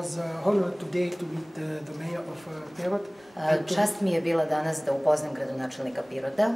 was uh, honored today to meet the mayor of uh, to- Čast mi je bila danas da upoznam gradonačelnika Pirota.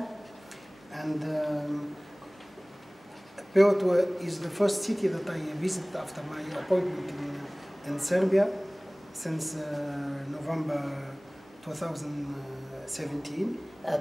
And um, wa- is the first city that I visited after my appointment in, in Serbia since uh, November 2017.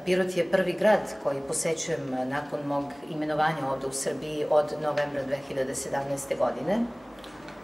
Pirot je prvi grad koji posećujem nakon mog imenovanja ovde u Srbiji od novembra 2017. godine.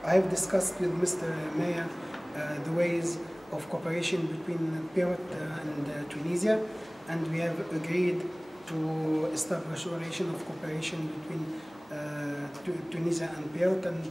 I have discussed with Mr. Mayor uh, the ways of cooperation between Beirut and uh, Tunisia, and we have agreed to establish a relation of cooperation between uh, Tunisia and Beirut and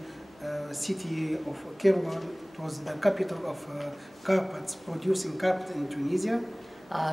uh, city of Kirwan. It was the capital of carpets, producing carpet in Tunisia.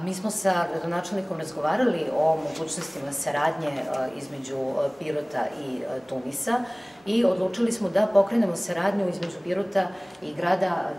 Mi smo sa gradonačelnikom razgovarali o mogućnostima saradnje a, između a, Pirota i a, Tunisa i odlučili smo da pokrenemo saradnju između Pirota i grada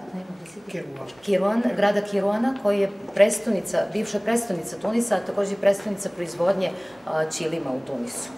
da. Kiruan, grada Kiruana, koji je prestonica, bivša prestonica Tunisa, a takođe i prestonica proizvodnje a, ćilima u Tunisu.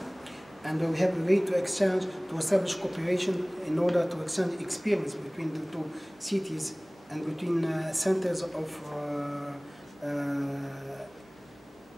And we have a way to exchange, to establish cooperation in order to exchange experience between the two cities and between uh, centers of uh,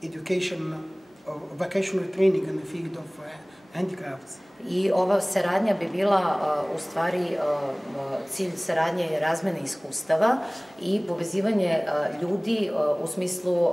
education, or vocational training in the field of uh, handicrafts. I ova saradnja bi bila a, u stvari a, a, cilj saradnje je razmena iskustava i povezivanje a, ljudi u smislu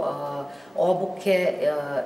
obuke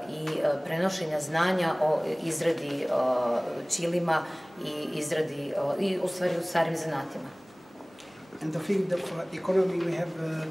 i prenošenja znanja o izradi a, ćilima i izradi i u stvari u starim zanatima. In the field of uh, economy, we have uh, uh,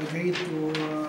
agreed to uh,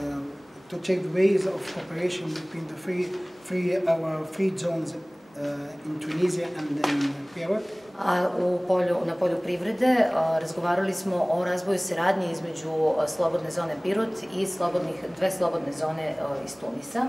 uh, to check ways of cooperation between the free, free our free zones uh, in Tunisia and in Beirut. A u polju, na polju privrede a, razgovarali smo o razvoju saradnje između slobodne zone Pirot i slobodnih, dve slobodne zone a, iz Tunisa.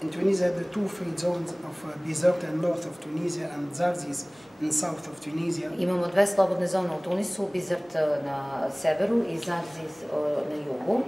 In Tunisia, the two free zones of uh, Bizerte in north of Tunisia and Zarzis in south of Tunisia. Imamo dve slobodne zone u Tunisu, Bizart a, na severu i Zarzis a, na jugu.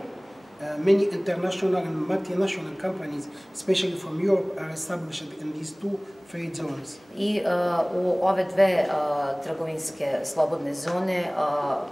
Uh, many international and multinational companies, especially from Europe, are established in these two free zones. I a, u ove dve a, trgovinske slobodne zone,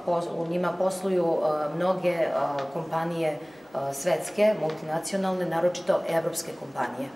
pos, u njima posluju a, mnoge a, kompanije a, svetske, multinacionalne, naročito evropske kompanije.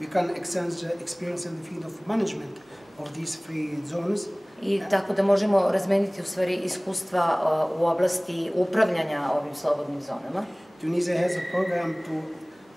We can exchange uh, experience in the field of management of these free zones. I tako da možemo razmeniti u stvari iskustva u oblasti upravljanja ovim slobodnim zonama. Tunisia has a program to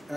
uh,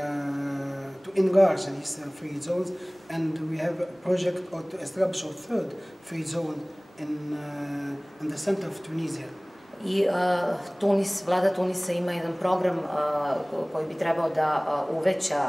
to enlarge these uh, free zones, and we have a project to establish a third free zone in uh, in the center of Tunisia. I a, Tunis, vlada Tunisa ima jedan program ko- koji bi trebao da a, uveća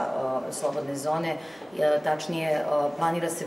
slobodne zone, tačnije planira se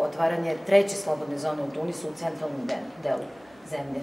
otvaranje treće slobodne zone u Tunisu u centralnom de- delu zemlje.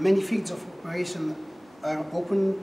Many fields of operation are open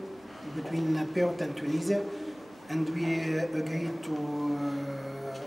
between uh, Beirut and Tunisia, and we uh, agreed to uh,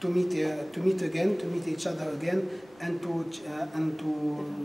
to meet uh, to meet again, to meet each other again, and to uh, and to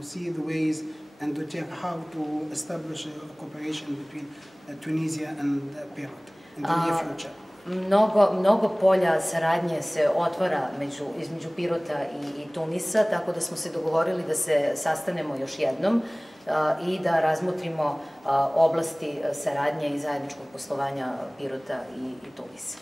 see the ways and to check how to establish a cooperation between uh, Tunisia and uh, Beirut in the near future. Mnogo, mnogo polja saradnje se otvara među, između Pirota i, i Tunisa, tako da smo se dogovorili da se sastanemo još jednom a, i da razmotrimo a, oblasti saradnje i zajedničkog poslovanja Pirota i, i Tunisa.